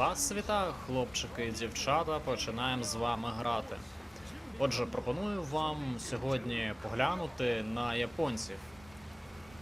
Вас вітаю, хлопчики і дівчата. Починаємо з вами грати. Отже, пропоную вам сьогодні поглянути на японців,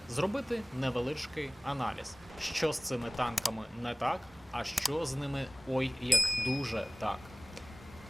зробити невеличкий аналіз, що з цими танками не так, а що з ними ой як дуже так.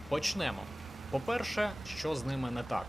Почнемо. По-перше, що з ними не так?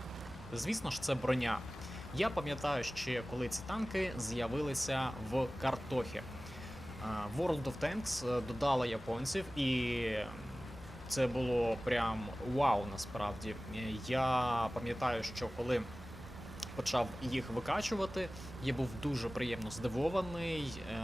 Звісно ж, це броня. Я пам'ятаю ще, коли ці танки з'явилися в картохі. А, World of Tanks е, додала японців, і це було прям вау насправді. Е, Я пам'ятаю, що коли почав їх викачувати, я був дуже приємно здивований е,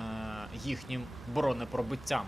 їхнім бронепробиттям.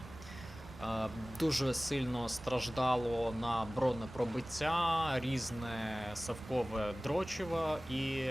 Е, Дуже сильно страждало на бронепробиття, різне савкове дрочево і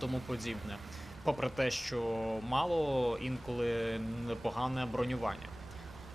тому подібне. Попри те, що мало інколи непогане бронювання.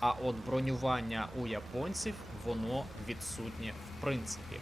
А от бронювання у японців воно відсутнє в принципі.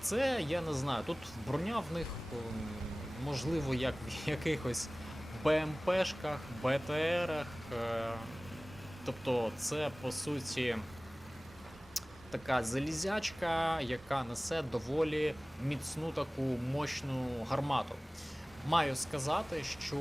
Це я не знаю. Тут броня в них ем, можливо як в якихось БМПшках, БТРах. е, Тобто, це по суті така залізячка, яка несе доволі міцну таку мощну гармату. Маю сказати, що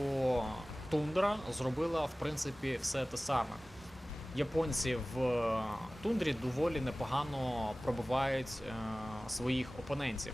тундра зробила в принципі все те саме. Японці в тундрі доволі непогано пробивають е, своїх опонентів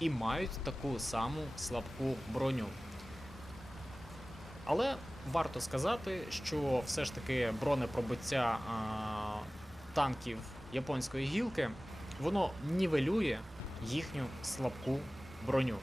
і мають таку саму слабку броню. Але варто сказати, що все ж таки бронепробиття а, танків японської гілки воно нівелює їхню слабку броню.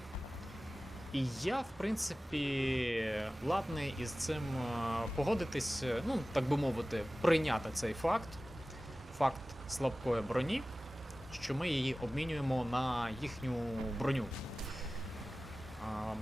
І я, в принципі, ладний із цим е, погодитись, е, ну, так би мовити, прийняти цей факт, факт слабкої броні, що ми її обмінюємо на їхню броню.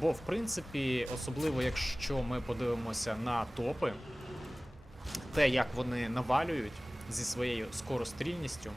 Бо, в принципі, особливо якщо ми подивимося на топи, те, як вони навалюють зі своєю скорострільністю,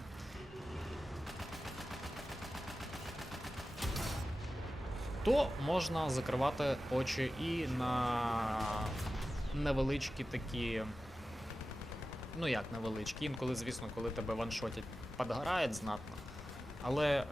то можна закривати очі і на невеличкі такі. Ну як невеличкі, інколи, звісно, коли тебе ваншотять, підгорають знатно. Але е,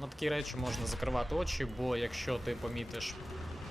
на такі речі можна закривати очі, бо якщо ти помітиш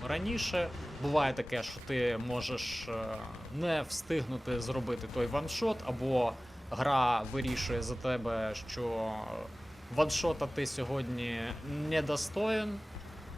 раніше, буває таке, що ти можеш е, не встигнути зробити той ваншот, або гра вирішує за тебе, що ваншота ти сьогодні недостоїн,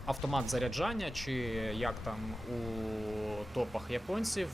автомат заряджання, чи як там у топах японців,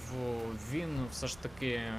він все ж таки е,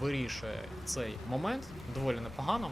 вирішує цей момент доволі непогано.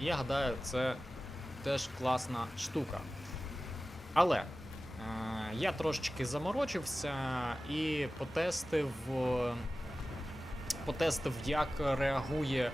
Я гадаю, це теж класна штука. Але е, я трошечки заморочився і потестив, е, потестив, як реагує е,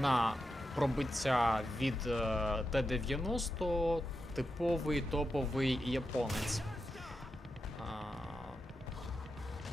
на пробиття від е, Т-90 типовий топовий японець.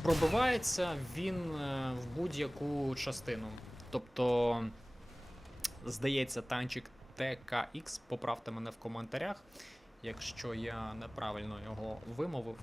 Пробивається він е, в будь-яку частину. Тобто, здається, танчик ТКХ, поправте мене в коментарях, якщо я неправильно його вимовив.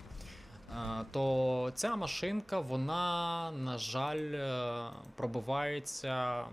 Е, То ця машинка, вона, на жаль, е, пробивається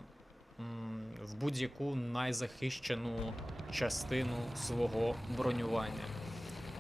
в будь-яку найзахищену частину свого бронювання.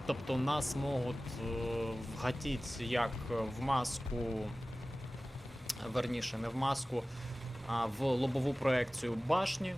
Тобто нас можуть е, вгатити як в маску, верніше, не в маску, а в лобову проекцію башні е,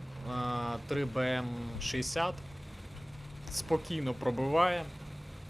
3BM60. Спокійно пробиває.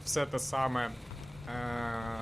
Все те саме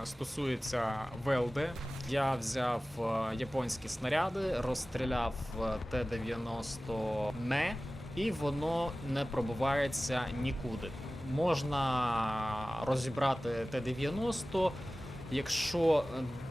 стосується ВЛД. Я взяв е, японські снаряди, розстріляв е, Т-90 не, і воно не пробивається нікуди. Можна розібрати Т-90, якщо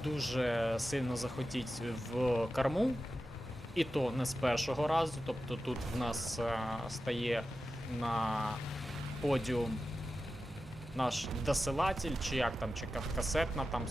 дуже сильно захотіть в корму, і то не з першого разу. Тобто тут в нас е, стає на подіум наш досилатель, чи як там, чи ка- касетна там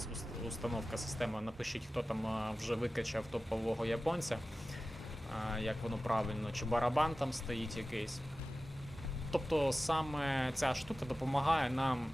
установка системи. Напишіть, хто там е, вже викачав топового японця, е, як воно правильно, чи барабан там стоїть якийсь. Тобто саме ця штука допомагає нам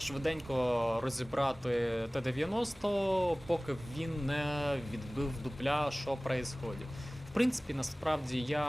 швиденько розібрати Т-90, поки він не відбив дупля, що происходить. В принципі, насправді я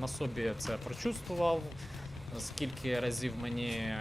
на собі це прочувствував. Скільки разів мені е,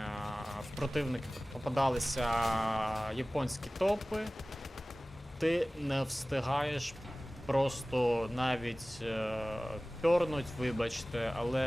в противників попадалися японські топи, ти не встигаєш просто навіть е, пьорнуть, вибачте, але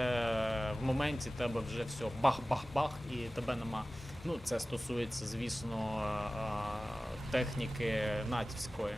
в моменті тебе вже все бах-бах-бах і тебе нема. Ну, це стосується, звісно, е, техніки натівської.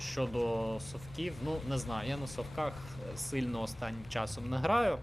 Щодо совків, ну не знаю, я на совках сильно останнім часом не граю.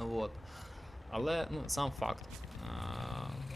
От. Але ну, сам факт.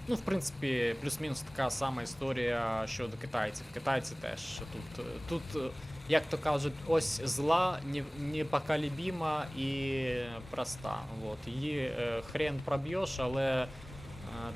Ну, в принципі, плюс-мінус така сама історія щодо китайців. Китайці теж тут, тут як то кажуть, ось зла не- непоколебима і проста. От. Її е, хрен проб'єш, але е,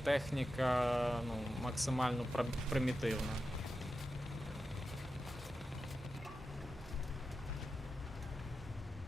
техніка ну, максимально примітивна.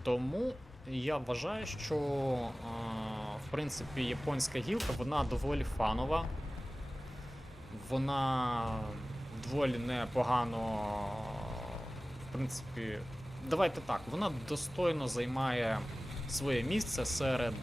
Тому я вважаю, що в принципі японська гілка вона доволі фанова. Вона доволі непогано. В принципі, давайте так, вона достойно займає своє місце серед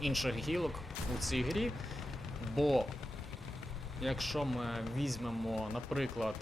інших гілок у цій грі. Бо якщо ми візьмемо, наприклад,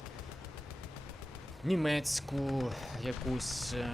німецьку якусь е,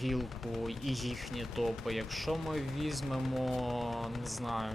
гілку і їхні топи. Якщо ми візьмемо, не знаю,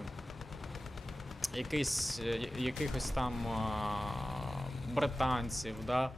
якийсь, е, якихось там а, британців, да,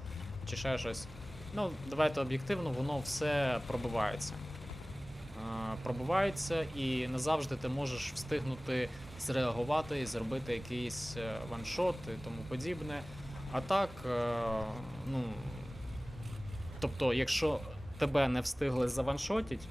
чи ще щось. Ну, давайте об'єктивно, воно все пробивається. Е, Пробивається і не завжди ти можеш встигнути зреагувати і зробити якийсь е, ваншот і тому подібне. А так, е, ну, Тобто, якщо тебе не встигли заваншотить,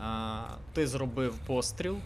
а, ти зробив постріл,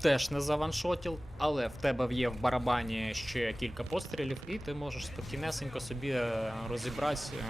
теж не заваншотив, але в тебе є в барабані ще кілька пострілів, і ти можеш спокійнесенько собі е, розібрати, е,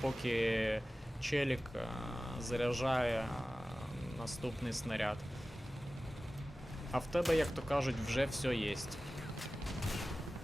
поки челік е, заряджає наступний снаряд. А в тебе, як то кажуть, вже все є.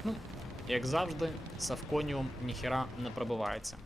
Ну, як завжди, Савконіум ніхіра не пробивається.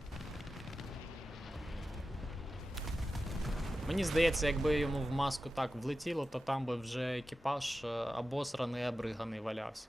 Мені здається, якби йому в маску так влетіло, то там би вже екіпаж е, обосраний, обриганий валявся.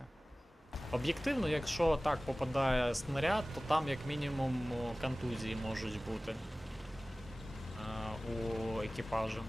Об'єктивно, якщо так попадає снаряд, то там як мінімум контузії можуть бути е, у екіпажу.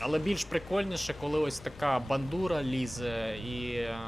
Але більш прикольніше, коли ось така бандура лізе, і е,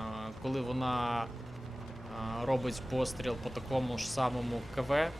коли вона е, робить постріл по такому ж самому КВ,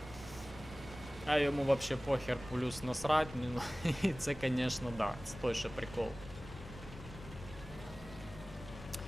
а йому вообще похер плюс насрать, ну, і це, звісно, да, це той ще прикол.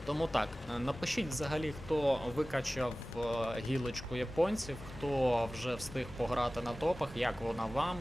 Тому так, е, напишіть взагалі, хто викачав е, гілочку японців, хто вже встиг пограти на топах, як вона вам,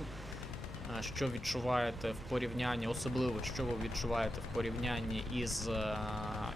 е, що відчуваєте в порівнянні, особливо що ви відчуваєте в порівнянні із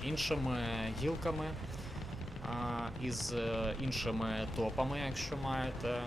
іншими гілками, із е, іншими топами, якщо маєте.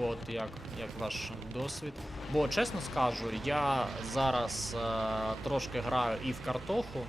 От як, як ваш досвід. Бо чесно скажу, я зараз е, трошки граю і в картоху,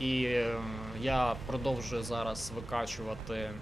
і е, я продовжую зараз викачувати м,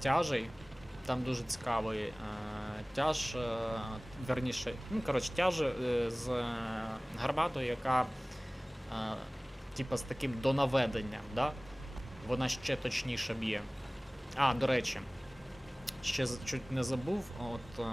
тяжей. Там дуже цікавий е, тяж, е, верніше, ну коротше, тяж е, з е, гарматою, яка е, типа з таким донаведенням, да? Вона ще точніше б'є. А, до речі, ще чуть не забув. От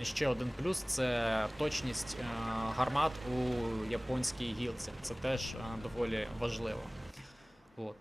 е, ще один плюс це точність е, гармат у японській гілці. Це теж е, доволі важливо. От.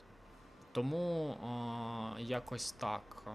Тому е, якось так. Е,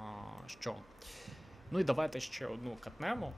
що? Ну і давайте ще одну катнемо,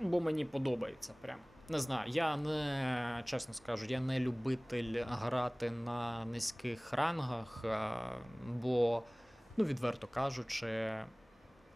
бо мені подобається прям. Не знаю, я не чесно скажу, я не любитель грати на низьких рангах, е, бо, ну, відверто кажучи,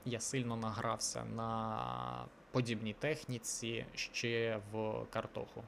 я сильно награвся на подібній техніці ще в картоху.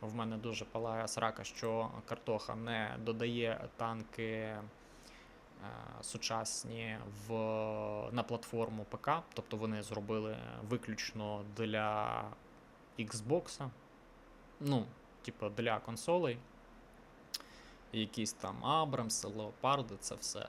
В мене дуже палає срака, що картоха не додає танки е, сучасні в, на платформу ПК, тобто вони зробили виключно для Xbox, ну, типу для консолей. якісь там Абрамси, Леопарди, це все.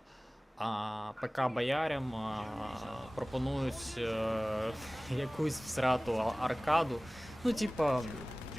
А ПК боярям пропонують е, якусь всрату аркаду. Ну, типа,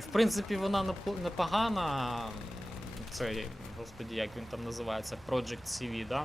в принципі, вона непогана. Цей, господі, як він там називається, Project CV, да?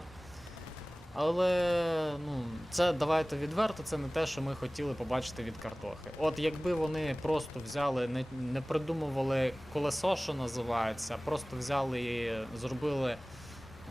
Але ну, це давайте відверто, це не те, що ми хотіли побачити від картохи. От якби вони просто взяли, не, не придумували колесо, що називається, просто взяли і зробили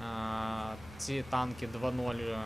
а, ці танки 2.0. а,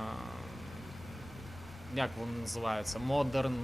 Як вони називаються? Modern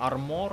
а, Armor.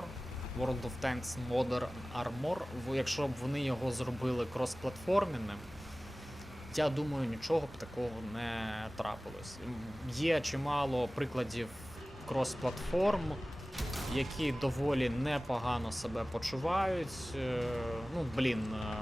World of Tanks Modern Armor. Якщо б вони його зробили кросплатформенним, я думаю, нічого б такого не трапилось. Є чимало прикладів крос-платформ, які доволі непогано себе почувають. Е, Ну, блін. е,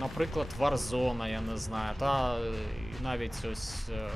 Наприклад, Warzone, я не знаю, та е, навіть ось е,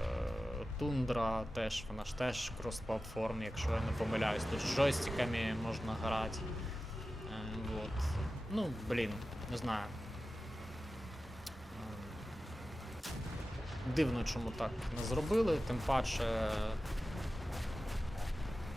Тундра теж, вона ж теж крос-платформ, якщо я не помиляюсь, тут з джойстиками можна грати. Е, вот. Ну, блін, не знаю. Дивно, чому так не зробили, тим паче.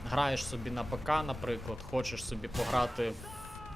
Граєш собі на ПК, наприклад, хочеш собі пограти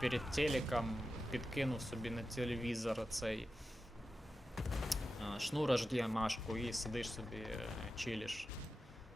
перед телеком, підкинув собі на телевізор цей е, шнур HDMI-шку і сидиш собі, е, чилиш.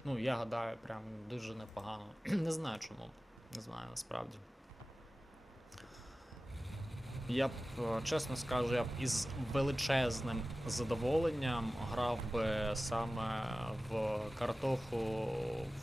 Ну, я гадаю, прям дуже непогано. не знаю чому. Не знаю насправді. Я б, е, чесно скажу, я б із величезним задоволенням грав би саме в картоху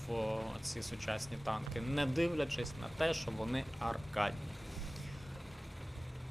в ці сучасні танки, не дивлячись на те, що вони аркадні.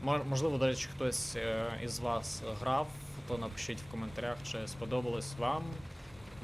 Можливо, до речі, хтось е, із вас грав, то напишіть в коментарях, чи сподобалось вам.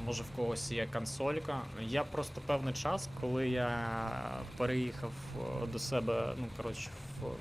Може в когось є консолька. Я просто певний час, коли я переїхав е, до себе, ну коротше,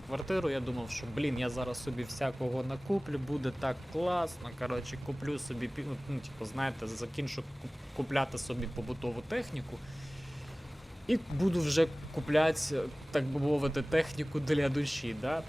квартиру, я думав, що блін, я зараз собі всякого накуплю, буде так класно. Коротше, куплю собі, ну, ну, типу, знаєте, закінчу купляти собі побутову техніку. І буду вже купляти, так би мовити, техніку для душі. Да?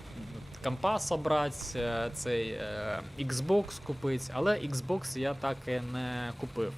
Компа собрати, е, цей е, Xbox купити, але Xbox я так і не купив.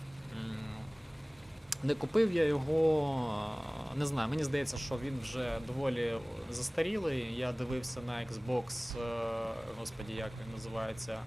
Не купив я його, не знаю, мені здається, що він вже доволі застарілий. Я дивився на Xbox, е, господі, як він називається,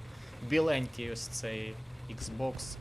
біленький ось цей Xbox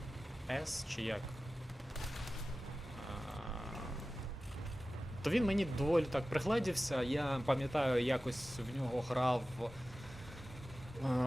S чи як. То він мені доволі так пригледівся. Я пам'ятаю, якось в нього грав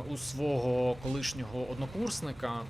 у свого колишнього однокурсника.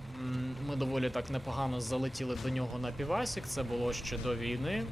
Ми доволі так непогано залетіли до нього на півасік. Це було ще до війни.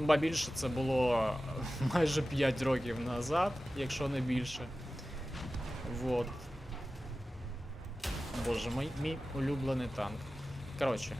Ба більше це було майже 5 років назад, якщо не більше. Вот. Боже, мій, мій улюблений танк. Коротше, е,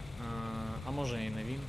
а може і не він.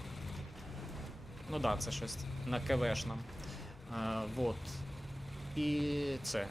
Ну да, це щось на КВшном. Е, вот. І це.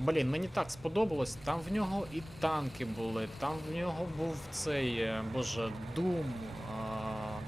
Блін, мені так сподобалось. Там в нього і танки були, там в нього був цей, е, боже, Doom. А,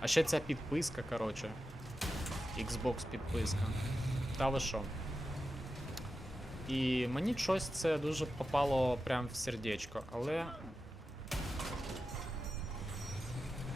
а ще ця підписка, коротше. Xbox підписка. Та ви що? І мені щось це дуже попало прям в сердечко, але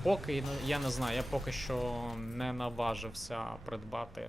Поки ну, я не знаю, я поки що не наважився придбати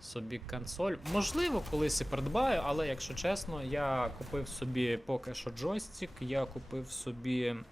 собі консоль. Можливо, колись і придбаю, але якщо чесно, я купив собі поки що джойстик, я купив собі е,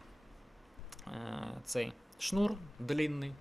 цей шнур длінний.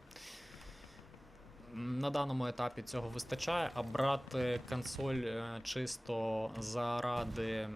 На даному етапі цього вистачає, а брати консоль е, чисто заради.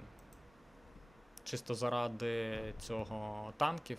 Чисто заради цього танків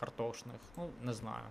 картошних, ну, не знаю.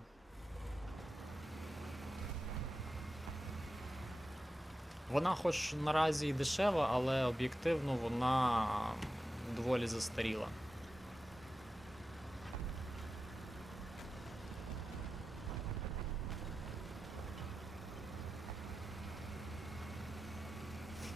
Вона хоч наразі і дешева, але об'єктивно вона доволі застаріла.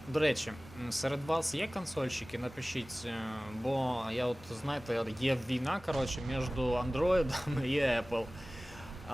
До речі, серед вас є консольщики, напишіть, е, бо я от знаєте, є війна, коротше, між Android і Apple.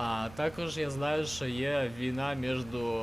А також я знаю, що є війна між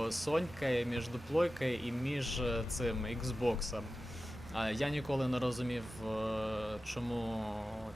Сонькою, між Плойкою і між е, цим Xbox. Я ніколи не розумів, е, чому,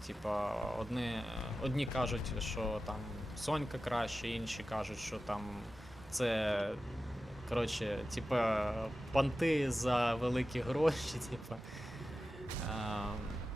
типа, одні, одні кажуть, що там Сонька краще, інші кажуть, що там це. Коротше, типа, понти за великі гроші, типа.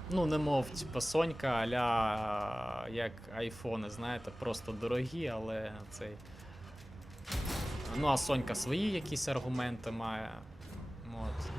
Ну, не мов, типа, Сонька, аля як айфони, знаєте, просто дорогі, але цей. Ну, а Сонька свої якісь аргументи має. От.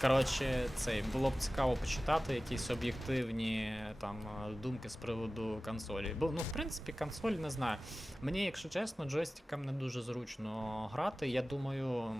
Коротше, цей було б цікаво почитати якісь об'єктивні там думки з приводу консолі. Бо, ну, в принципі, консоль не знаю. Мені, якщо чесно, джойстиком не дуже зручно грати. Я думаю,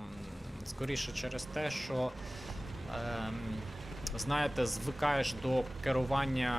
скоріше через те, що. Ем, знаєте, звикаєш до керування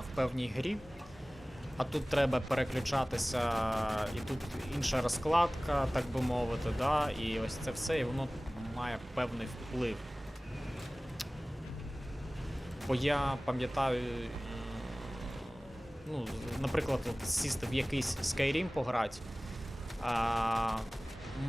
в певній грі, а тут треба переключатися, і тут інша розкладка, так би мовити, да, і ось це все, і воно має певний вплив. Бо я пам'ятаю, ну, наприклад, от сісти в якийсь Skyrim пограти, а,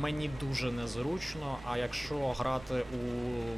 мені дуже незручно, а якщо грати у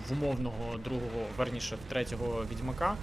в умовного другого, верніше в третього відьмака,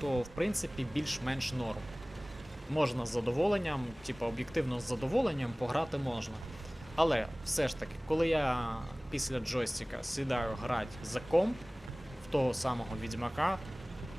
то в принципі більш-менш норм. Можна з задоволенням, типу об'єктивно з задоволенням пограти можна. Але все ж таки, коли я після джойстика сідаю грати за комп в того самого відьмака,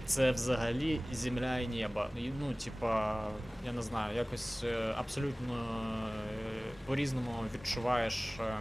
це взагалі земля і небо. Ну, типа, я не знаю, якось е, абсолютно е, по-різному відчуваєш е,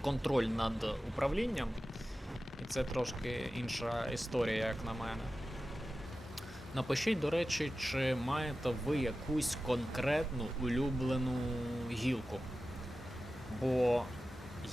контроль над управлінням. І це трошки інша історія, як на мене. Напишіть, до речі, чи маєте ви якусь конкретну улюблену гілку. Бо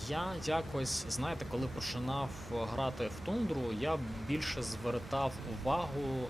я якось, знаєте, коли починав грати в тундру, я більше звертав увагу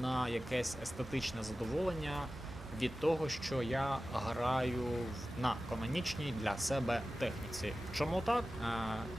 на якесь естетичне задоволення від того, що я граю на канонічній для себе техніці. Чому так? Е,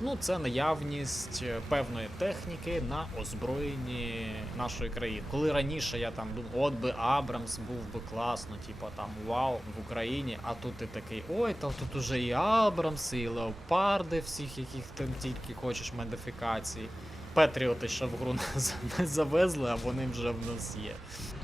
ну, це наявність е, певної техніки на озброєнні нашої країни. Коли раніше я там думав, от би Абрамс був би класно, типу там вау в Україні, а тут ти такий, ой, та тут уже і Абрамси, і леопарди, всіх, яких ти тільки хочеш модифікацій. Петріоти ще в гру не завезли, а вони вже в нас є.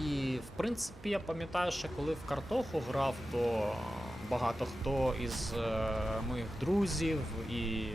І в принципі я пам'ятаю, що коли в картоху грав, то багато хто із е, моїх друзів і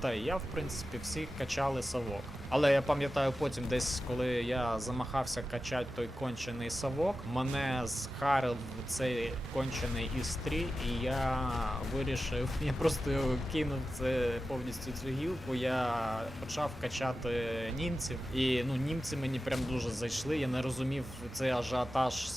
та й я, в принципі, всі качали совок. Але я пам'ятаю потім, десь коли я замахався качати той кончений совок, мене зхарив цей кончений істрі, і я вирішив, я просто кинув це повністю цю гілку. Я почав качати німців, і ну німці мені прям дуже зайшли. Я не розумів цей ажіотаж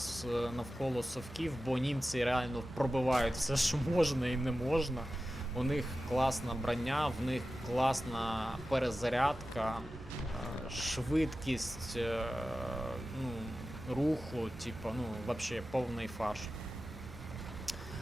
навколо совків, бо німці реально пробивають все, що можна і не можна. У них класна броня, в них класна перезарядка, е, швидкість е, ну, руху, типу, ну, взагалі повний фарш.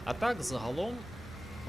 А так, загалом,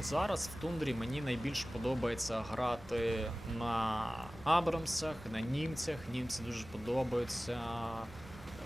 зараз в тундрі мені найбільш подобається грати на Абрамсах, на німцях. Німці дуже подобаються.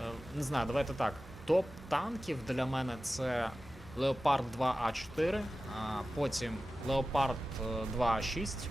Е, Не знаю, давайте так. Топ танків для мене це Leopard 2А4, а потім е, 2А6.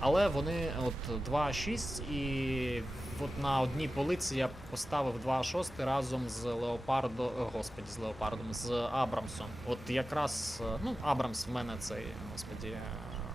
Але вони от 2А6 і от на одній полиці я поставив 2А6 разом з Леопардо, е, господі, з Леопардом, з Абрамсом. От якраз, е, ну, Абрамс в мене цей, господі, е,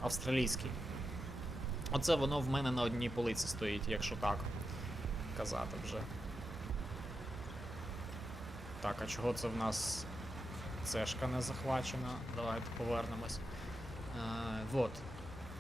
австралійський. Оце воно в мене на одній полиці стоїть, якщо так казати вже. Так, а чого це в нас цешка не захвачена? Давайте повернемось. Е, вот.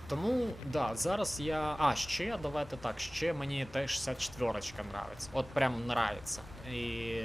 Тому, да, зараз я. А, ще, давайте так, ще мені Т-64 нравиться. От прям нравиться. І.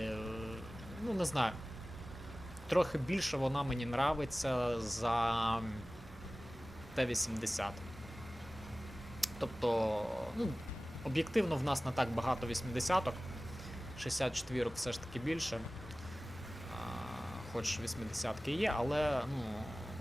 Ну, не знаю. Трохи більше вона мені нравиться за Т-80. Тобто, ну, об'єктивно в нас не так багато 80-ок. 64 все ж таки більше. Хоч 80-ки є, але ну,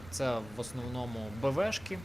це в основному БВшки.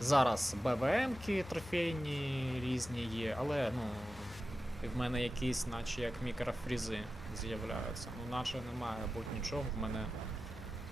Зараз БВМки трофейні різні є, але ну, в мене якісь, наче як мікрофрізи з'являються. Ну, наче немає бути нічого. В мене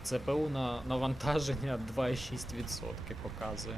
ЦПУ на навантаження 2,6% показує.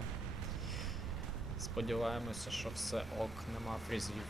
Сподіваємося, що все ок, нема фрізів.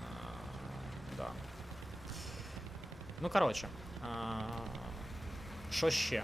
А, да. Ну, коротше. Що ще?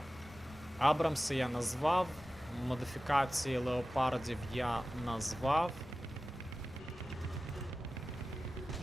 Абрамси я назвав. Модифікації леопардів я назвав.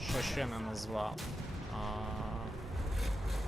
Що ще не назвав? А,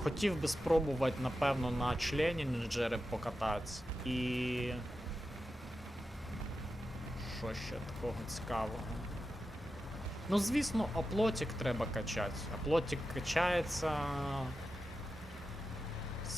хотів би спробувати, напевно, на члені Ninja покататися. І. Що ще такого цікавого? Ну, звісно, оплотик треба качати. Оплотик качається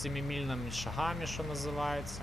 семимільними шагами, що називається.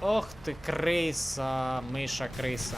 Ох ти, криса, миша криса.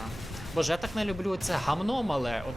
Боже, я так не люблю це гамно мале. От,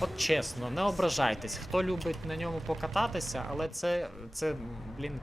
от чесно, не ображайтесь, хто любить на ньому покататися, але це, це блін,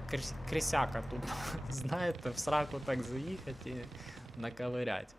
крисяка тут. Знаєте, в сраку так заїхати і наковирять.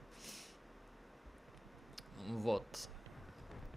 Вот.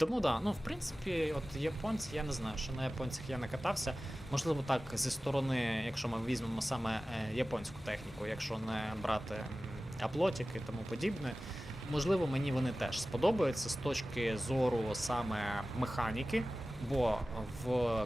Тому да, ну в принципі, от японці, я не знаю, що на японцях я не катався. Можливо, так зі сторони, якщо ми візьмемо саме е, японську техніку, якщо не брати м, аплотик і тому подібне. Можливо, мені вони теж сподобаються з точки зору саме механіки, бо в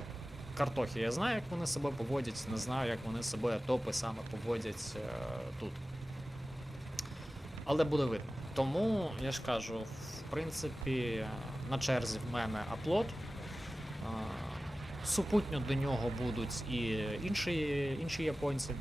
картохі я знаю, як вони себе поводять, не знаю, як вони себе топи саме поводять е, тут. Але буде видно. Тому я ж кажу, в принципі, на черзі в мене аплод. Супутньо до нього будуть і інші, інші японці.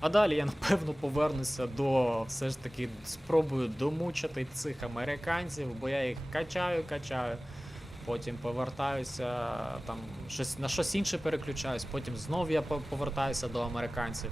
А далі я напевно повернуся до все ж таки спробую домучити цих американців, бо я їх качаю, качаю. Потім повертаюся, там щось на щось інше переключаюсь, потім знов я повертаюся до американців.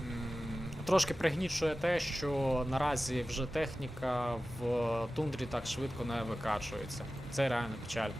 М, Трошки пригнічує те, що наразі вже техніка в тундрі так швидко не викачується. Це реально печаль.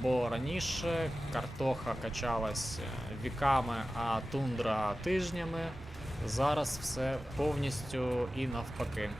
Бо раніше картоха качалась е, віками, а тундра тижнями. Зараз все повністю і навпаки.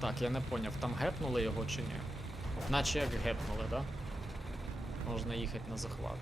Так, я не поняв, там гепнули його чи ні? Наче як гепнули, да? Можна їхати на захват.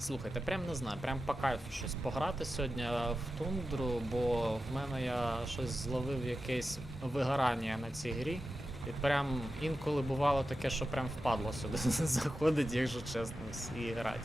Слухайте, прям не знаю, прям по кайфу щось пограти сьогодні в тундру, бо в мене я щось зловив якесь вигорання на цій грі. І прям інколи бувало таке, що прям впадло сюди заходить, якщо чесно, і грати.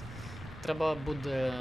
Треба буде,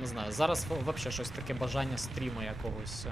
не знаю, зараз взагалі щось таке бажання стріму якогось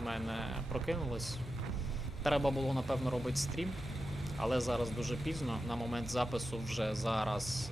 в мене прокинулось. Треба було, напевно, робити стрім, але зараз дуже пізно. На момент запису вже зараз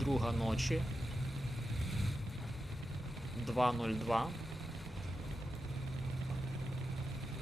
друга ночі. 2.02.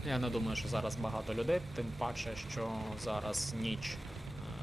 Я не думаю, що зараз багато людей, тим паче, що зараз ніч е,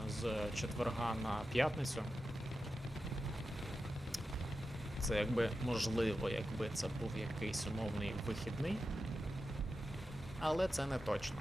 з четверга на п'ятницю. Це якби можливо, якби це був якийсь умовний вихідний. Але це не точно.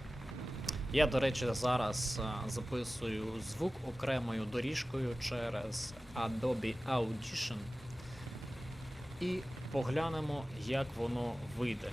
Я, до речі, зараз записую звук окремою доріжкою через Adobe Audition. І поглянемо, як воно вийде.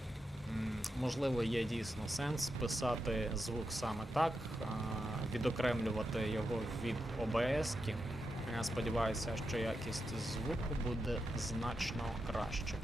Можливо, є дійсно сенс писати звук саме так, відокремлювати його від. -ки. Я сподіваюся, що якість звуку буде значно краще.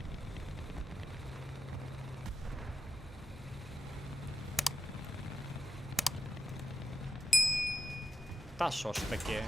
Та що ж таке?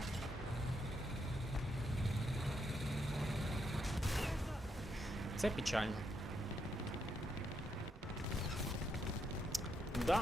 Це печально. Да,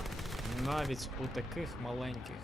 навіть у таких маленьких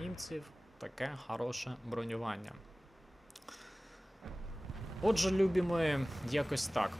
німців таке хороше бронювання. Отже, любі ми, якось так.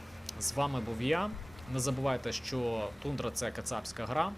З вами був я. Не забувайте, що Тундра це кацапська гра.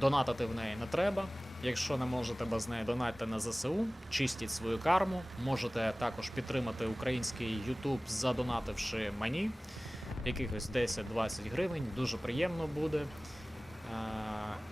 Донатити в неї не треба. Якщо не можете без неї донатьте на ЗСУ, чистіть свою карму. Можете також підтримати український YouTube, задонативши мені якихось 10-20 гривень. Дуже приємно буде.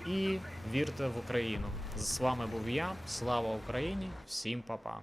І вірте в Україну. З вами був я. Слава Україні! Всім па-па!